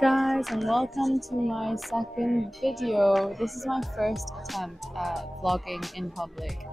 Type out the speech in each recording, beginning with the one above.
guys and welcome to my second video. This is my first attempt at vlogging in public.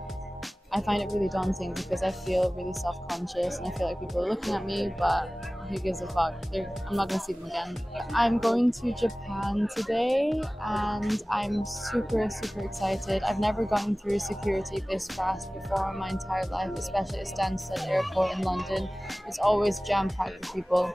I find it really daunting because I feel really self-conscious and I feel like people are looking at me but who gives a fuck? They're, I'm not to see them again. I'm going to Japan today and I'm super super excited. I've never gone through security this fast before in my entire life, especially at Stansted Airport in London. It's always jam-packed with people.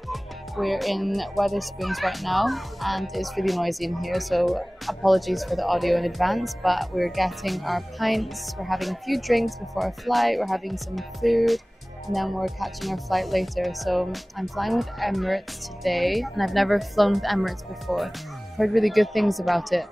We're in Wetherspoons right now and it's really noisy in here, so apologies for the audio in advance. But we're getting our pints, we're having a few drinks before our flight, we're having some food, and then we're catching our flight later. So I'm flying with Emirates today, and I've never flown with Emirates before. I've heard really good things about it,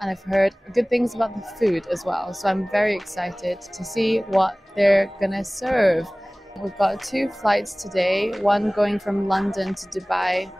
and I've heard good things about the food as well. So I'm very excited to see what they're gonna serve. We've got two flights today, one going from London to Dubai,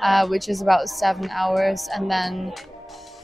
uh, which is about seven hours, and then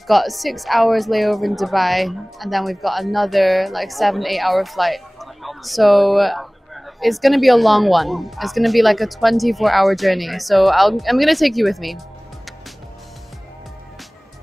got six hours layover in Dubai, and then we've got another like seven, eight hour flight. So it's going to be a long one. It's going to be like a 24 hour journey. So I'm going to take you with me.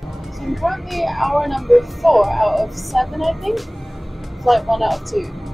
So I'm currently hour number four out of seven, I think. Flight one out of two.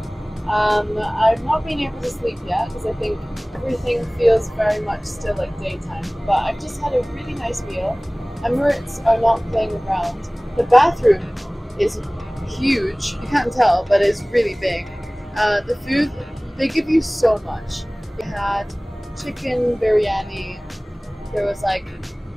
Um, I've not been able to sleep yet because I think everything feels very much still like daytime. But I've just had a really nice meal. Emirates are not playing around. The bathroom is huge. You can't tell, but it's really big. Uh, the food, they give you so much. They had chicken biryani. There was like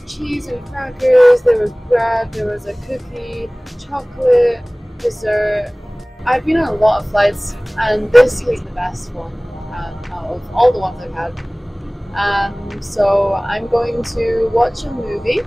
cheese and crackers. There was bread. There was a cookie, chocolate, dessert. I've been on a lot of flights, and this is the best one um, out of all the ones I've had. Um, so I'm going to watch a movie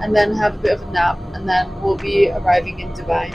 and then have a bit of a nap, and then we'll be arriving in Dubai.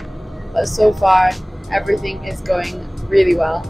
But so far, everything is going really well.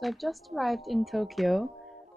So I've just arrived in Tokyo.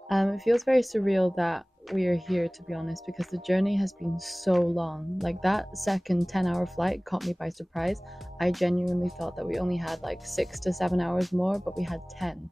Um, it feels very surreal that we are here, to be honest, because the journey has been so long. Like that second 10 hour flight caught me by surprise. I genuinely thought that we only had like six to seven hours more, but we had 10.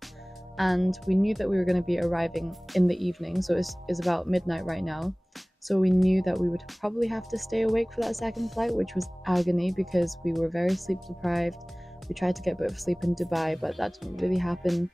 And we knew that we were going to be arriving in the evening, so it's, it's about midnight right now. So we knew that we would probably have to stay awake for that second flight, which was agony because we were very sleep deprived. We tried to get a bit of sleep in Dubai, but that didn't really happen.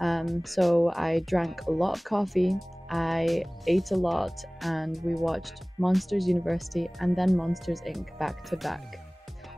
Um, so I drank a lot of coffee, I ate a lot, and we watched Monsters University and then Monsters Inc. back to back.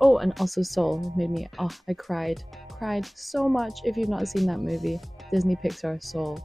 Oh, and also Soul made me, oh, I cried, cried so much. If you've not seen that movie, Disney Pixar Soul,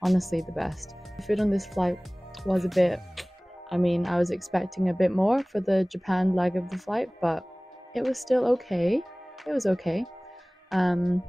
honestly the best. The food on this flight was a bit, I mean, I was expecting a bit more for the Japan leg of the flight, but it was still okay. It was okay. Um,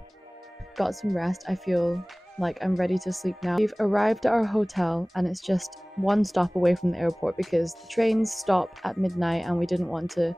got some rest. I feel like I'm ready to sleep now. We've arrived at our hotel and it's just one stop away from the airport because the trains stop at midnight and we didn't want to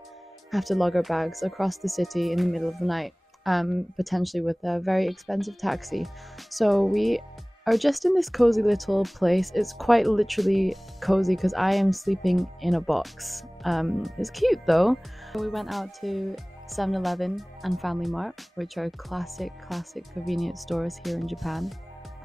have to lug our bags across the city in the middle of the night, um, potentially with a very expensive taxi. So we are just in this cozy little place. It's quite literally cozy because I am sleeping in a box. Um, it's cute though. We went out to 7 Eleven and Family Mart, which are classic, classic convenience stores here in Japan.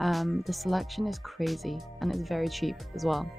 Um, the selection is crazy and it's very cheap as well.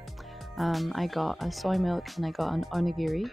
Um, I got a soy milk and I got an onigiri.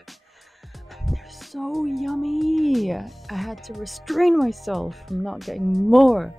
They're so yummy! I had to restrain myself from not getting more.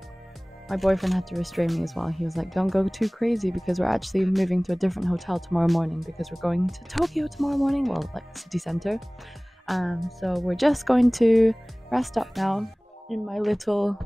My boyfriend had to restrain me as well. He was like, Don't go too crazy because we're actually moving to a different hotel tomorrow morning because we're going to Tokyo tomorrow morning. Well, like city center. Um, so we're just going to rest up now in my little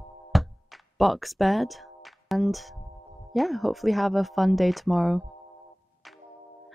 box bed and yeah, hopefully have a fun day tomorrow.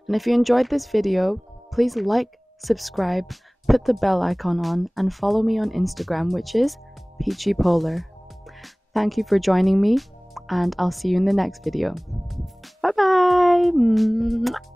And if you enjoyed this video, please like, subscribe, put the bell icon on, and follow me on Instagram, which is Peachy Poler. Thank you for joining me, and I'll see you in the next video. Bye bye!